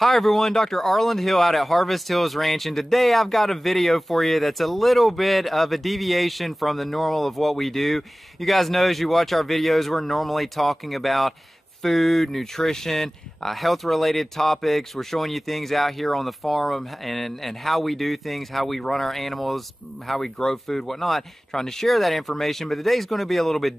Hi everyone, Dr. Arland Hill out at Harvest Hills Ranch and today I've got a video for you that's a little bit of a deviation from the normal of what we do. You guys know as you watch our videos we're normally talking about food, nutrition, uh, health related topics. We're showing you things out here on the farm and, and how we do things, how we run our animals, how we grow food, whatnot, trying to share that information. But today's going to be a little bit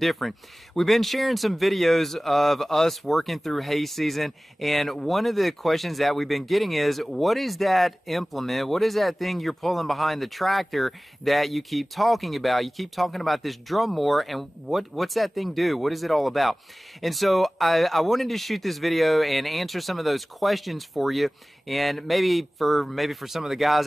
different. We've been sharing some videos of us working through hay season. And one of the questions that we've been getting is what is that implement? What is that thing you're pulling behind the tractor that you keep talking about? You keep talking about this drum mower and what, what's that thing do? What is it all about? And so I, I wanted to shoot this video and answer some of those questions for you. And maybe for maybe for some of the guys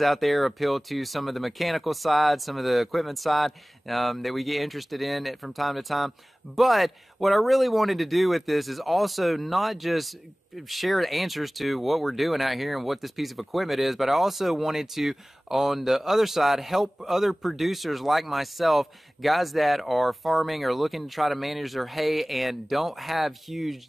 out there appeal to some of the mechanical side some of the equipment side um, that we get interested in from time to time. But what i really wanted to do with this is also not just share answers to what we're doing out here and what this piece of equipment is but i also wanted to on the other side help other producers like myself guys that are farming or looking to try to manage their hay and don't have huge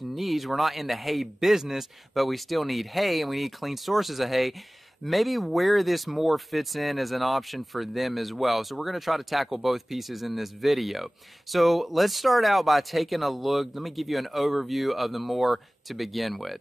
needs. We're not in the hay business but we still need hay and we need clean sources of hay, maybe where this more fits in as an option for them as well. So we're going to try to tackle both pieces in this video. So let's start out by taking a look. Let me give you an overview of the more to begin with.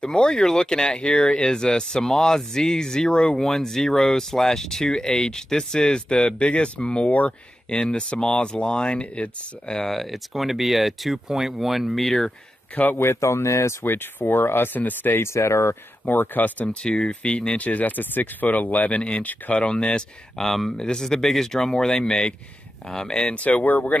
The more you're looking at here is a SaMasz Z010 slash 2H. This is the biggest more in the SaMasz line. It's uh, it's going to be a 2.1 meter cut width on this, which for us in the States that are more accustomed to feet and inches, that's a six foot 11 inch cut on this. Um, this is the biggest drum mower they make. Um, and so we're, we're going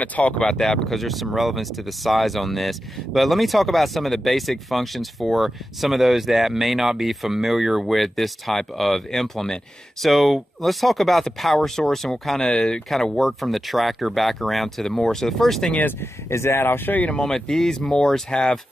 to talk about that because there's some relevance to the size on this. But let me talk about some of the basic functions for some of those that may not be familiar with this type of implement. So let's talk about the power source and we'll kind of kind of work from the tractor back around to the mower. So the first thing is, is that I'll show you in a moment, these mowers have,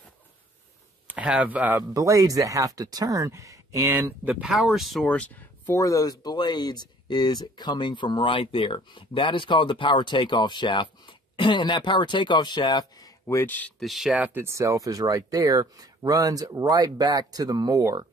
have uh, blades that have to turn and the power source for those blades is coming from right there. That is called the power takeoff shaft. and that power takeoff shaft, which the shaft itself is right there, runs right back to the moor.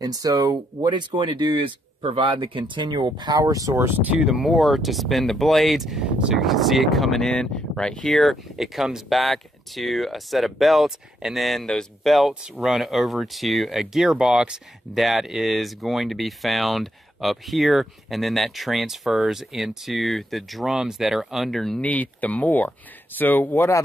And so what it's going to do is provide the continual power source to the mower to spin the blades. So you can see it coming in right here. It comes back to a set of belts and then those belts run over to a gearbox that is going to be found up here and then that transfers into the drums that are underneath the mower. So what I'd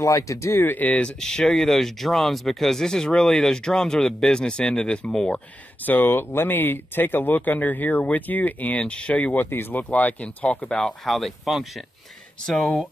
like to do is show you those drums because this is really, those drums are the business end of this mower. So let me take a look under here with you and show you what these look like and talk about how they function. So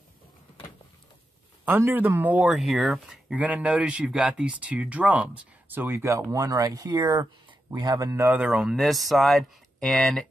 under the mower here, you're going to notice you've got these two drums. So we've got one right here. We have another on this side. And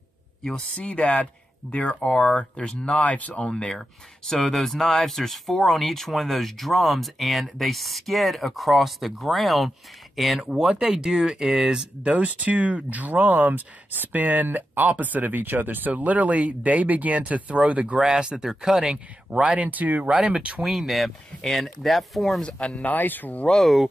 you'll see that there are there's knives on there. So those knives there's four on each one of those drums and they skid across the ground. And what they do is those two drums spin opposite of each other. So literally they begin to throw the grass that they're cutting right into right in between them. And that forms a nice row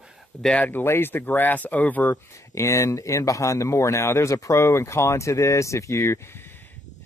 that lays the grass over in in behind the mower now there's a pro and con to this if you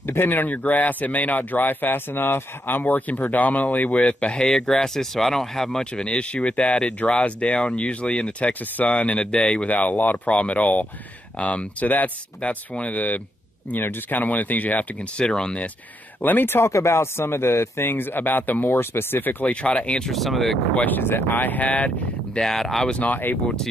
depending on your grass, it may not dry fast enough. I'm working predominantly with Bahia grasses, so I don't have much of an issue with that. It dries down usually in the Texas sun in a day without a lot of problem at all. Um, so that's that's one of the, you know, just kind of one of the things you have to consider on this. Let me talk about some of the things about the more specifically, try to answer some of the questions that I had that I was not able to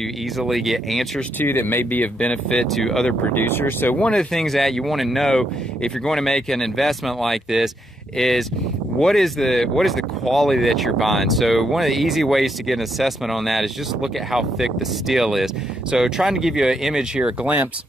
easily get answers to that may be of benefit to other producers. So one of the things that you want to know if you're going to make an investment like this is what is the what is the quality that you're buying so one of the easy ways to get an assessment on that is just look at how thick the steel is so trying to give you an image here a glimpse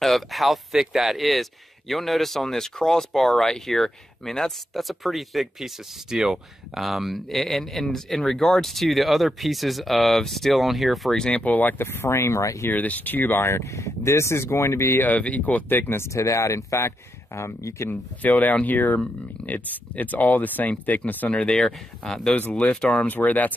of how thick that is you'll notice on this crossbar right here, I mean, that's that's a pretty thick piece of steel. Um, and, and in regards to the other pieces of steel on here, for example, like the frame right here, this tube iron, this is going to be of equal thickness to that. In fact, Um, you can feel down here, it's it's all the same thickness under there. Uh, those lift arms where that's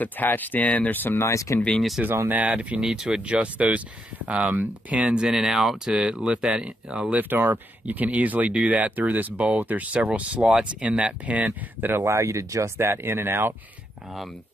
attached in, there's some nice conveniences on that. If you need to adjust those um, pins in and out to lift that uh, lift arm, you can easily do that through this bolt. There's several slots in that pin that allow you to adjust that in and out. Um,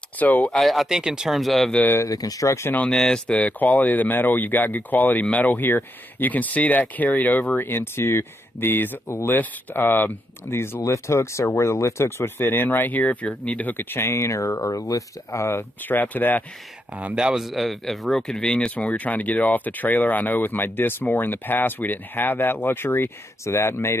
so I, I, think in terms of the, the construction on this, the quality of the metal, you've got good quality metal here. You can see that carried over into these lift um, these lift hooks or where the lift hooks would fit in right here if you need to hook a chain or, or lift uh, strap to that. Um, that was a, real convenience when we were trying to get it off the trailer. I know with my disc mower in the past we didn't have that luxury, so that made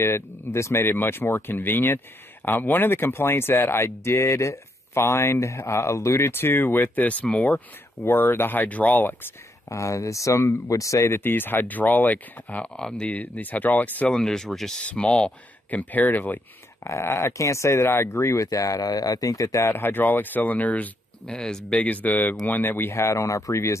it this made it much more convenient. Um, one of the complaints that I did find uh, alluded to with this more were the hydraulics. Uh, some would say that these hydraulic uh, um, the, these hydraulic cylinders were just small comparatively. I, I can't say that I agree with that. I, I, think that that hydraulic cylinder is as big as the one that we had on our previous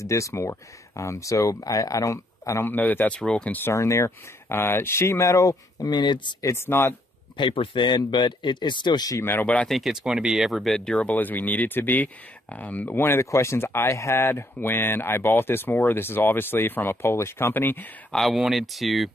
disc mower. Um, so I, I, don't I don't know that that's real concern there. Uh, sheet metal, I mean it's it's not paper thin, but it, it's still sheet metal, but I think it's going to be every bit durable as we need it to be. Um, one of the questions I had when I bought this mower, this is obviously from a Polish company, I wanted to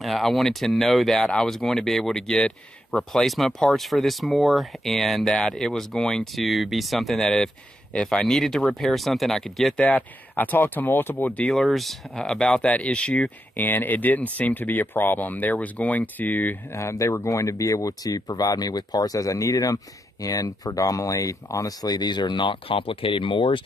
uh, I wanted to know that I was going to be able to get replacement parts for this mower and that it was going to be something that if if I needed to repair something, I could get that. I talked to multiple dealers uh, about that issue, and it didn't seem to be a problem. There was going to, uh, they were going to be able to provide me with parts as I needed them, and predominantly, honestly, these are not complicated mowers.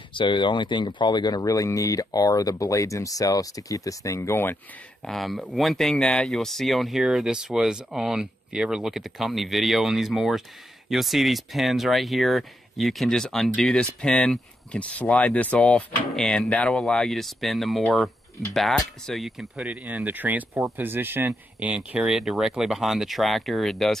So the only thing you're probably going to really need are the blades themselves to keep this thing going. Um, one thing that you'll see on here, this was on, if you ever look at the company video on these mowers, you'll see these pins right here you can just undo this pin, you can slide this off, and that'll allow you to spin the mower back so you can put it in the transport position and carry it directly behind the tractor. It does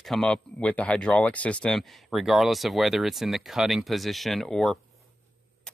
come up with the hydraulic system regardless of whether it's in the cutting position or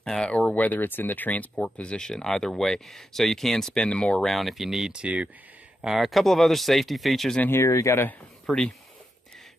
uh, or whether it's in the transport position, either way. So you can spin the mower around if you need to. Uh, a couple of other safety features in here. You got a pretty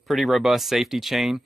pretty robust safety chain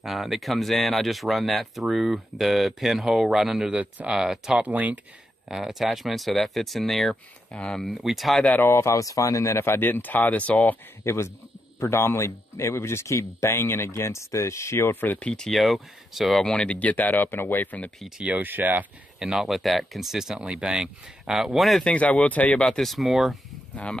uh, that comes in. I just run that through the pinhole right under the uh, top link uh, attachment, so that fits in there. Um, we tie that off. I was finding that if I didn't tie this off, it was predominantly, it would just keep banging against the shield for the PTO. So I wanted to get that up and away from the PTO shaft and not let that consistently bang. Uh, one of the things I will tell you about this more, um,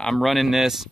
I'm running this,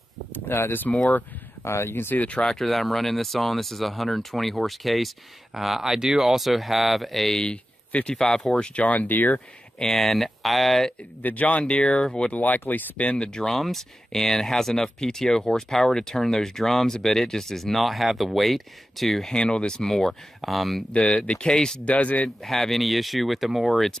uh, this more uh, you can see the tractor that I'm running this on. This is a 120 horse Case. Uh, I do also have a 55 horse John Deere. And I, the John Deere would likely spin the drums and has enough PTO horsepower to turn those drums, but it just does not have the weight to handle this more. Um, the the Case doesn't have any issue with the mower; it's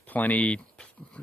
plenty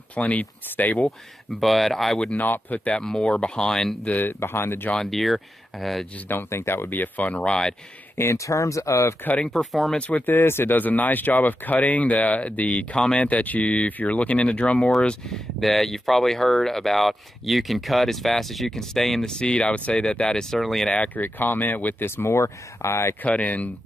plenty stable, but I would not put that more behind the behind the John Deere. I just don't think that would be a fun ride. In terms of cutting performance with this, it does a nice job of cutting. The the comment that you, if you're looking into drum mowers, that you've probably heard about, you can cut as fast as you can stay in the seat. I would say that that is certainly an accurate comment with this mower. I cut in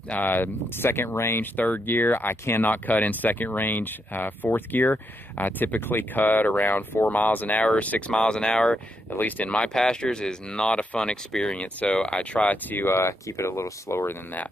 uh, second range, third gear. I cannot cut in second range, uh, fourth gear. I typically cut around four miles an hour, six miles an hour, at least in my pastures, is not a fun experience. So I try to uh, keep it a little slower than that.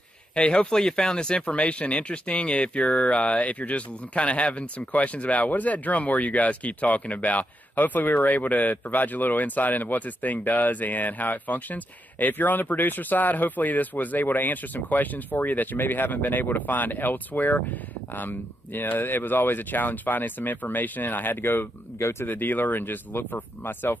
Hey, hopefully you found this information interesting. If you're uh, if you're just kind of having some questions about what is that drum mower you guys keep talking about, hopefully we were able to provide you a little insight into what this thing does and how it functions. If you're on the producer side, hopefully this was able to answer some questions for you that you maybe haven't been able to find elsewhere. Um, you know, it was always a challenge finding some information. I had to go go to the dealer and just look for myself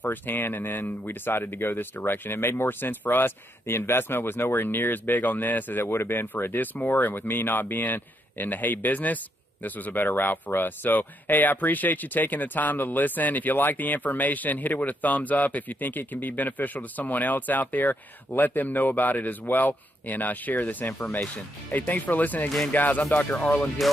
firsthand, and then we decided to go this direction. It made more sense for us. The investment was nowhere near as big on this as it would have been for a disc mower, and with me not being in the hay business, this was a better route for us. So, hey, I appreciate you taking the time to listen. If you like the information, hit it with a thumbs up. If you think it can be beneficial to someone else out there, let them know about it as well and uh, share this information. Hey, thanks for listening again, guys. I'm Dr. Arland Hill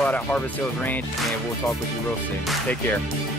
out at Harvest Hills Ranch, and we'll talk with you real soon. Take care.